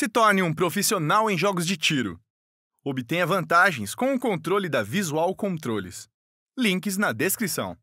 Se torne um profissional em jogos de tiro. Obtenha vantagens com o controle da Visual Controles. Links na descrição.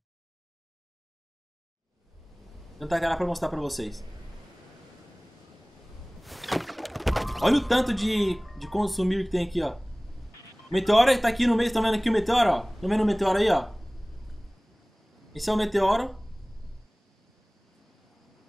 Vou tentar cara pra mostrar pra vocês. Olha o tanto de, de consumir que tem aqui, ó. O meteoro tá aqui no meio, estão vendo aqui o meteoro, ó? Estão vendo o meteoro aí, ó? Esse é o meteoro.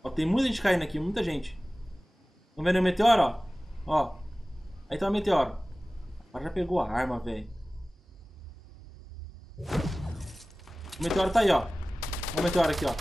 Ó, tem muita gente caindo aqui, muita gente. Estão vendo o meteoro, ó? Ó. Aí tá o meteoro. Agora já pegou a arma, velho. O meteoro tá aí, ó. O meteoro aqui, ó.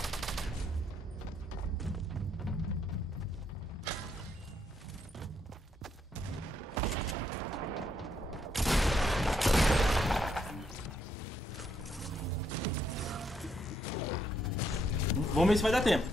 Vamos ver se vai dar tempo.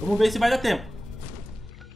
Vamos ver se vai dar tempo.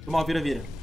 Toma, vira, vira.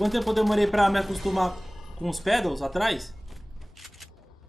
Quanto tempo eu demorei pra me acostumar com os pedals atrás?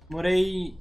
Demorei...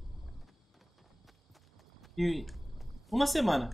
Uma semana.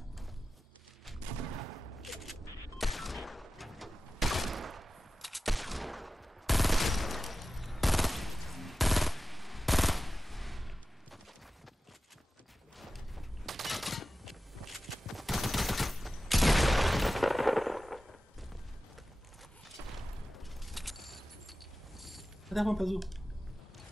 Cadê a rampa azul?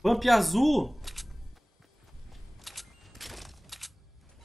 Pump azul!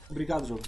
Obrigado, jogo.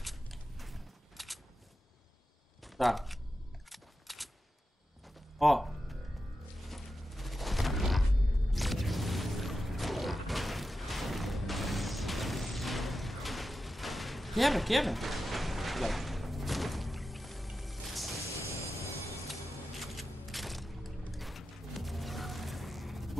Tá. Ó. Quebra, quebra.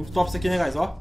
Muito top isso aqui, né, guys? Ó.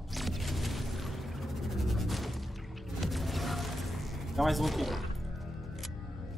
Dá mais um aqui.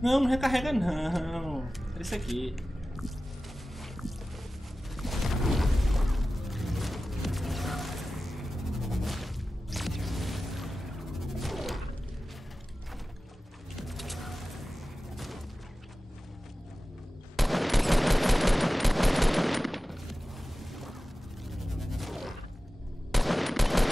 Não, não recarrega não. Era esse aqui.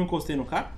Eu encostei no cara?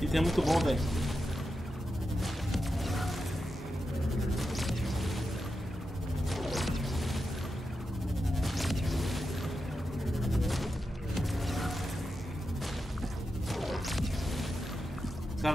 Isso é muito bom, velho.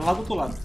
Lá do outro lado.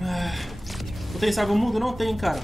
Ah, não tem salvo mundo? Não tem, cara.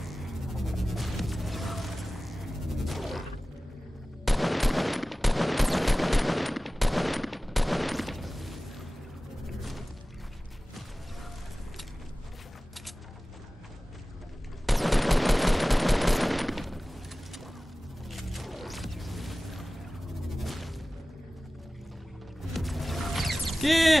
Que?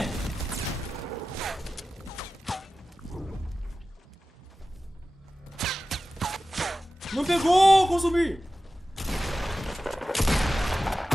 Não pegou, consumir.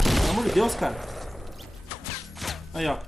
Pelo amor de Deus, cara. Aí, ó.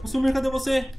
Consumir, cadê você?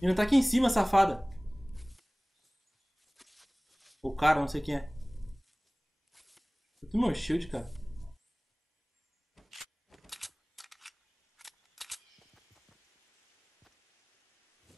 Ele tá aqui em cima, safada. O cara, não sei quem é. Cadê meu shield, cara?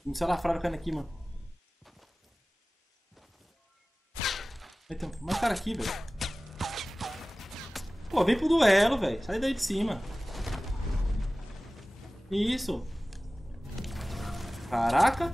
Um salafrário caindo aqui, mano. Vai ter mais cara aqui, velho. Pô, vem pro duelo, velho. Sai daí de cima. Isso. Caraca.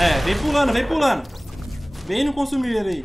É, vem pulando, vem pulando. Vem no consumir aí.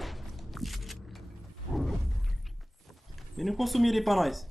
Vem no consumir aí pra nós.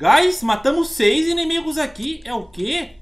Guys, matamos seis inimigos aqui. É o quê?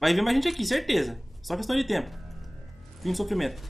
Vai vir mais gente aqui, certeza. Só questão de tempo. Fim de sofrimento.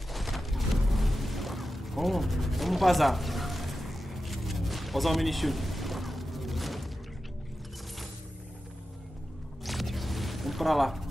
Vamos, vamos vazar. Vou usar o mini shield. Vamos pra lá.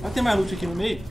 Vai ter mais loot aqui no meio?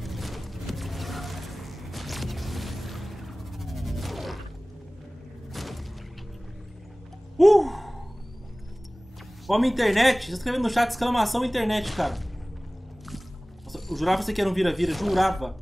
Uh! Homem internet, você escrevendo no chat exclamação internet, cara. Nossa, eu jurava você que era um vira-vira, jurava.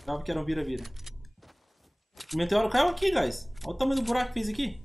Jurava que era um vira-vira. O meteoro caiu aqui, guys. Olha o tamanho do buraco que fez aqui.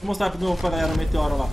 Vou mostrar de novo pra galera o meteoro lá.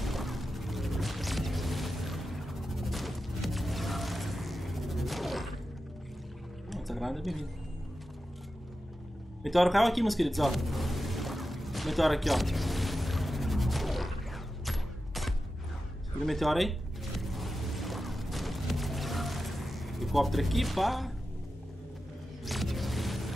Essa granada é bem-vinda. Meteoro caiu aqui, meus queridos, ó. Meteoro aqui, ó. Viu o meteoro aí? Helicóptero aqui, pá.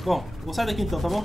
Bom, vou sair daqui então, tá bom?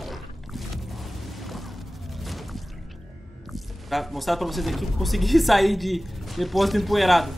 Pra mostrar pra vocês aqui que consegui sair de depósito empoeirado.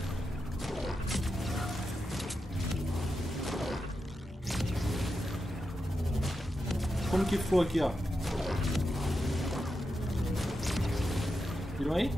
Como que ficou aqui, ó. Viram aí?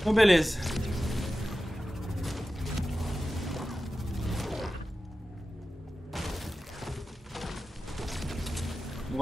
Então, beleza.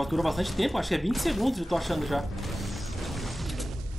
Dura bastante tempo, acho que é 20 segundos, eu tô achando já.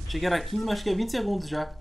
Achei que era 15, mas acho que é 20 segundos já.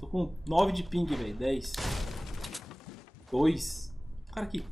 Tô com 9 de ping, velho. 10. 2. Cara aqui.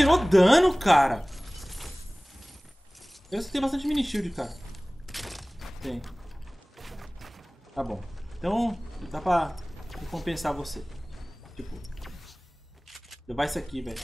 Tirou dano, cara. Eu tem bastante mini shield, cara. Tem. Tá bom. Então, dá pra recompensar você. Tipo, levar isso aqui, velho.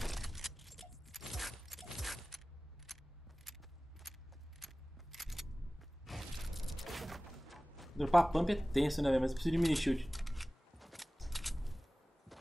Dropar pump é tenso, né, velho? Mas eu preciso de mini shield.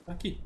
Tá Aqui.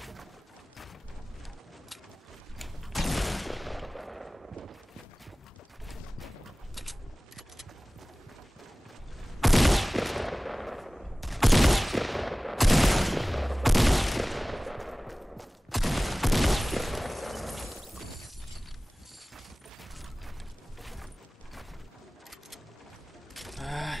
Ai,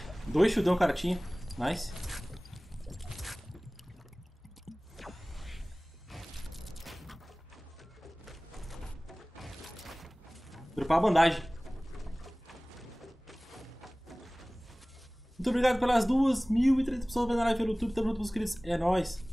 dois chudão, cara. Nice. Dropar a bandagem. Muito obrigado pelas duas mil e três pessoas vendo a live pelo YouTube. Tamo junto, meus queridos. É nóis.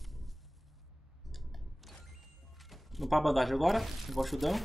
Dropar a bandagem agora. Igual chudão.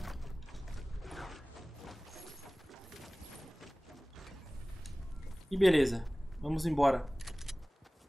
E beleza, vamos embora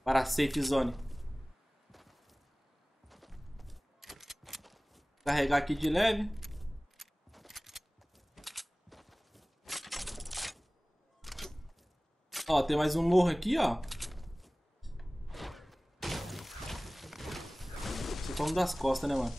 para a safe zone. Carregar aqui de leve. Ó, tem mais um morro aqui, ó. Você toma das costas, né, mano?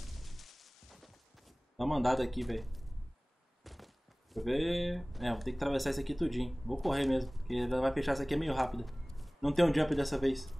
Dá uma andada aqui, velho. Deixa eu ver... É, vou ter que atravessar isso aqui tudinho. Vou correr mesmo, porque ela vai fechar isso aqui é meio rápido. Não tem um jump dessa vez.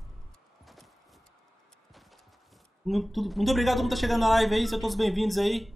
Muito, obrigado todo mundo tá chegando na live aí, sejam todos bem-vindos aí.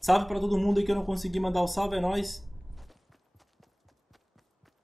Salve pra todo mundo aí que eu não consegui mandar o salve, é nóis.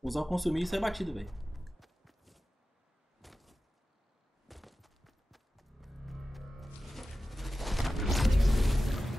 Usar o consumir e sai batido, velho.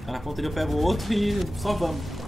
Na ponta eu pego o outro e só vamos.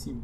Cima.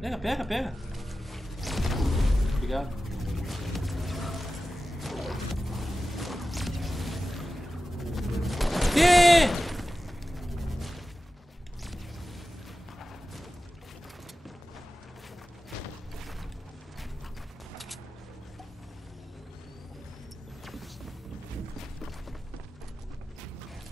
Pega, pega, pega. Obrigado.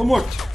Tô morto.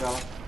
Não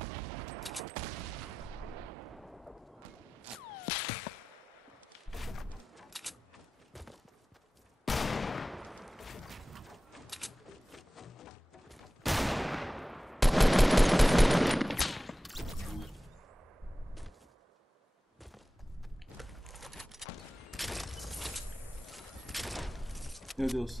Meu Deus.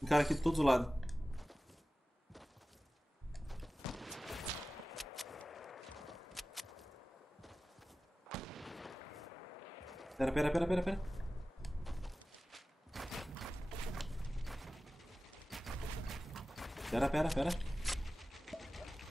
Tem cara aqui de todos os lados. Pera, pera, pera, pera, pera. Pera, pera, pera.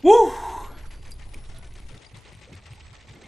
Uh!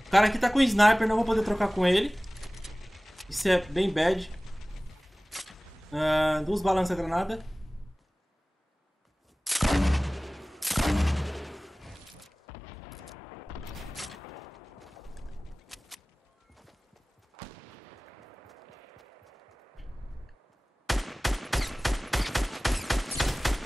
O cara aqui tá com sniper, não vou poder trocar com ele. Isso é bem bad. Uh, duas balança-granada.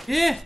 E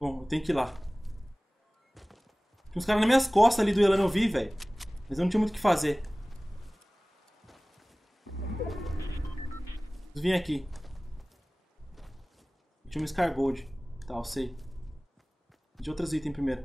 Bom, eu tenho que ir lá. Tinha uns caras nas minhas costas ali do Elano, eu vi, velho. Mas eu não tinha muito o que fazer. Vêm aqui. Tinha um Scar Gold. Tá, eu sei. De outros itens primeiro.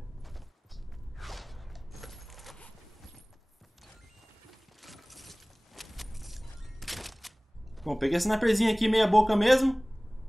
Bom, peguei essa sniperzinha aqui meia boca mesmo.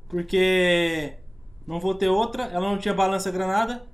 Porque não vou ter outra. Ela não tinha balança granada.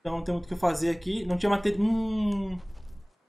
Então não tem muito o que fazer aqui. Não tinha material. Hum...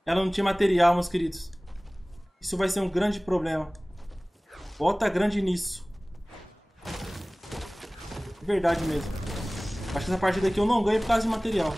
Ela não tinha material, meus queridos. Isso vai ser um grande problema. Bota grande nisso. Verdade mesmo. Acho que essa partida aqui eu não ganho por causa de material.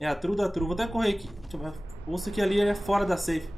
É a true da true. Vou até correr aqui. O osso aqui ali é fora da safe.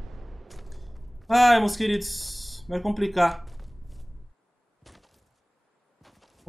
Ai, meus queridos. Vai complicar.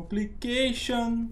Complication.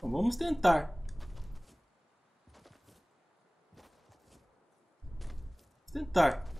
Bom, vamos tentar. Vamos tentar.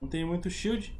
Não tem muito shield.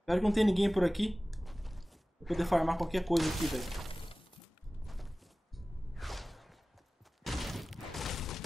Espero que não tenha ninguém por aqui. Vou poder farmar qualquer coisa aqui, velho.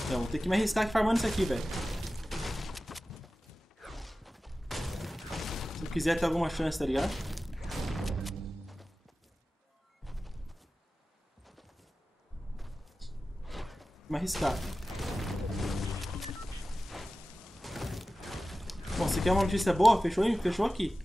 Então, vou ter que me arriscar aqui farmando isso aqui, velho. Quiser ter alguma chance, tá ligado? Vamos arriscar. Bom, você quer uma notícia boa? Fechou, Fechou aqui.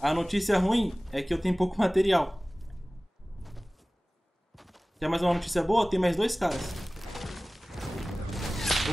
A notícia ruim é que eu tenho pouco material. Quer mais uma notícia boa? Tem mais dois caras.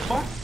Opa!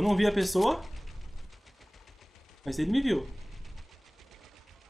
Eu não vi a pessoa. Mas ele me viu.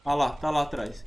Ah lá, tá lá atrás.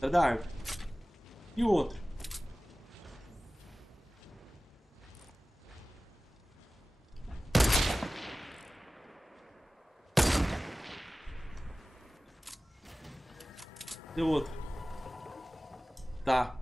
Da árvore. E o outro? Deu outro. Tá.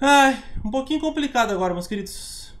Ai, um pouquinho complicado agora, meus queridos.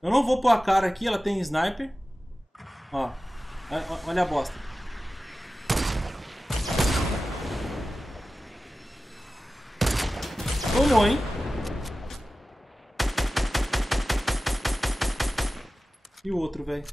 Eu não vou pôr a cara aqui, ela tem sniper. Ó, olha a bosta. Tomou, hein? E o outro, velho?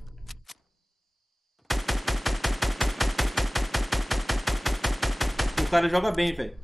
Cara joga bem, velho.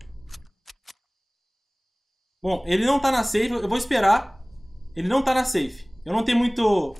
Bom, ele não tá na safe. Eu vou esperar. Ele não tá na safe. Eu não tenho muito...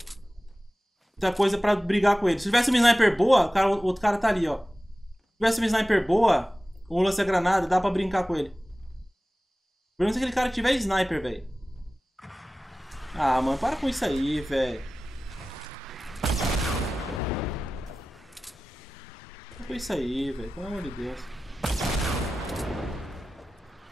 Muita coisa pra brigar com ele. Se tivesse uma sniper boa, o, cara, o outro cara tá ali, ó. Se tivesse uma sniper boa, ou um lança-granada, dá pra brincar com ele. O problema é se aquele cara tiver sniper, velho. Ah, mano, para com isso aí, velho. Para com isso aí, velho. Pelo amor de Deus.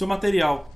Seu material.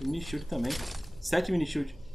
Mini shield também. Sete mini shield.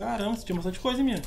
Caramba, você tinha bastante coisa, minha.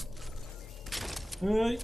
Ai.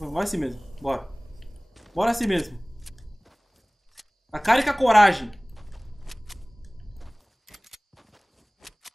Vai assim mesmo. Bora. Bora assim mesmo. A cara e com a coragem.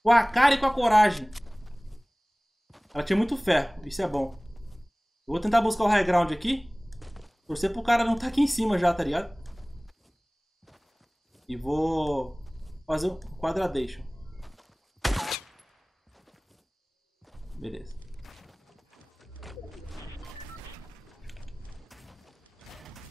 Com a cara e com a coragem. Ela tinha muito ferro. Isso é bom. Eu vou tentar buscar o high ground aqui. Torcer pro cara não tá aqui em cima já, tá ligado? E vou fazer um quadradation. Beleza.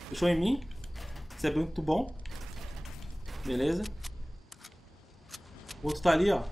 Fechou em mim. Isso é muito bom. Beleza. O outro tá ali, ó.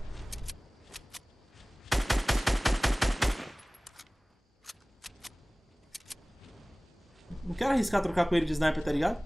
Não quero arriscar trocar com ele de sniper, tá ligado?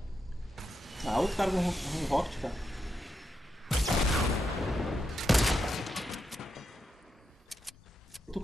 Ah, outro cara com um, rocket, cara.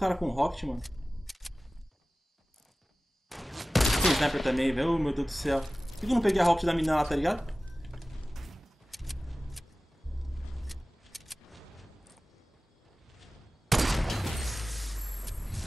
Cara com rocket, mano. Tem sniper também, velho. Meu Deus do céu. Por que eu não peguei a rocket da mina lá, tá ligado?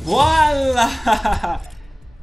Voila!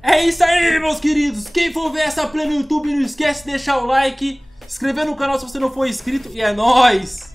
É isso aí, meus queridos. Quem for ver essa play no YouTube, não esquece de deixar o like, inscrever no canal se você não for inscrito e é nóis!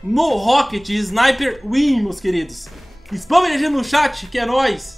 No Rocket Sniper Win, meus queridos. Spam energia no chat, que é nóis!